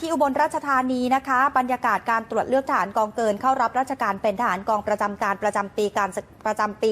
ที่อุบลราชธานีนะคะ บรรยากาศการตรวจเลือกทหารกองเกินเข้ารับราชการเป็นทหารกองประจำการประจำปีการประจำปี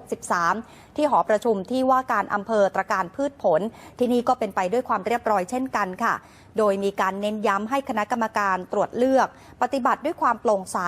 2563 ที่หอประชุมที่ว่าการอำเภอตรการพืชผล ที่นี่ก็เป็นไปด้วยความเรียบร้อยเช่นกันค่ะ โดยมีการเน้นย้ำให้คณะกรรมการตรวจเลือก ปฏิบัติด้วยความโปร่งใส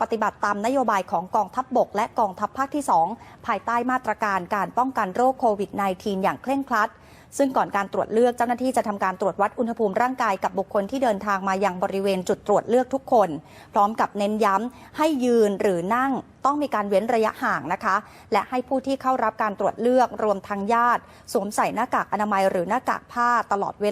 ปฏิบัติตามนโยบายของกองทัพบบก และกองทัพภาคที่ 2 ภายใต้มาตรการการป้องกันโรคโควิด -19 อย่างเคร่งครัด ซึ่งก่อนการตรวจเลือกเจ้าหน้าที่จะทำการตรวจวัดอุณหภูมิร่างกายกับบุคคลที่เดินทางมายังบริเวณจุดตรวจเลือกทุกคน พร้อมกับเน้นย้ำให้ยืนหรือนั่ง ต้องมีการเว้นระยะห่างนะคะ และให้ผู้ที่เข้ารับการตรวจเลือกรวมทั้งญาติ สวมใส่หน้ากากอนามัยหรือหน้ากากผ้าตลอดเว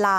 ลา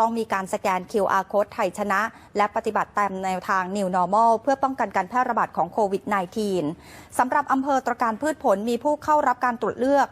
ต้องมีการสแกน QR code ไทยชนะ และปฏิบัติตามแนวทาง New Normal เพื่อป้องกันการแพร่ระบาดของโควิด -19 สำหรับอำเภอตรการพืชผลมีผู้เข้ารับการตรวจเลือก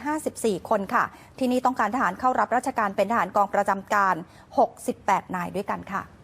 254 คนค่ะ ที่นี่ต้องการทหารเข้ารับราชการเป็นทหารกองประจำการ 68 นายด้วยกันค่ะ